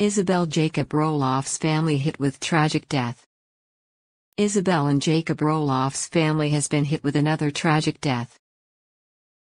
Isabel Jacob Roloff's family hit with tragic death. Isabel and Jacob Roloff's family has been hit with another tragic death.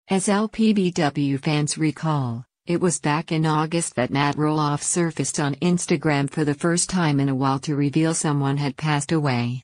As LPBW fans recall, it was back in August that Matt Roloff surfaced on Instagram for the first time in a while to reveal someone had passed away.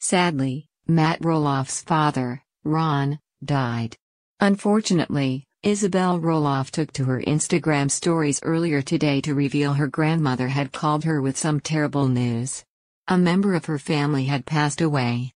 Sadly, Matt Roloff's father, Ron, died. Unfortunately, Isabel Roloff took to her Instagram stories earlier today to reveal her grandmother had called her with some terrible news. A member of her family had passed away.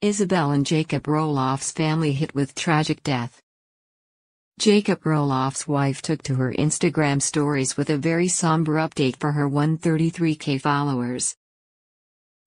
Isabel and Jacob Roloff's family hit with tragic death. Jacob Roloff's wife took to her Instagram stories with a very somber update for her 133k followers.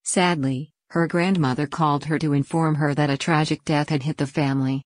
Sadly, her grandmother called her to inform her that a tragic death had hit the family.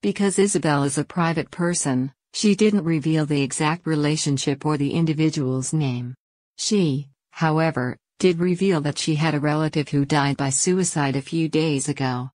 Because Isabel is a private person, she didn't reveal the exact relationship or the individual's name. She, however, did reveal that she had a relative who died by suicide a few days ago.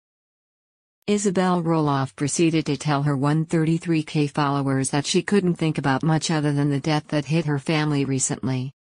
Isabel Roloff proceeded to tell her 133k followers that she couldn't think about much other than the death that hit her family recently.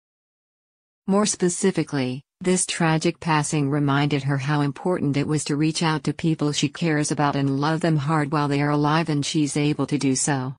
More specifically, this tragic passing reminded her how important it was to reach out to people she cares about and love them hard while they are alive and she's able to do so.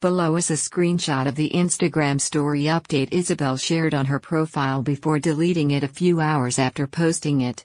Below is a screenshot of the Instagram story update Isabel shared on her profile before deleting it a few hours after posting it.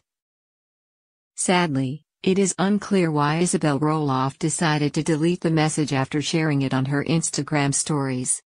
Sadly, it is unclear why Isabel Roloff decided to delete the message after sharing it on her Instagram stories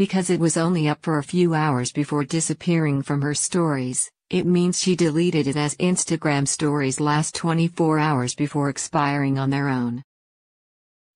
because it was only up for a few hours before disappearing from her stories. It means she deleted it as Instagram stories last 24 hours before expiring on their own.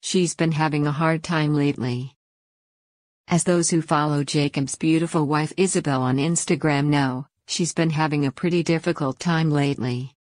She's been having a hard time lately. As those who follow Jacob's beautiful wife Isabel on Instagram know, she's been having a pretty difficult time lately.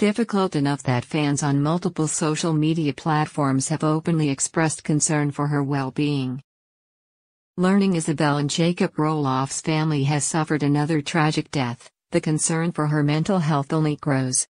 Difficult enough that fans on multiple social media platforms have openly expressed concern for her well being. Learning Isabel and Jacob Roloff's family has suffered another tragic death, the concern for her mental health only grows.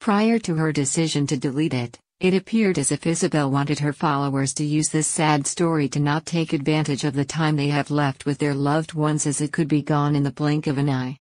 Prior to her decision to delete it, it appeared as if Isabel wanted her followers to use this sad story to not take advantage of the time they have left with their loved ones as it could be gone in the blink of an eye.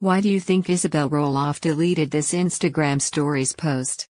Why do you think Isabel Roloff deleted this Instagram stories post?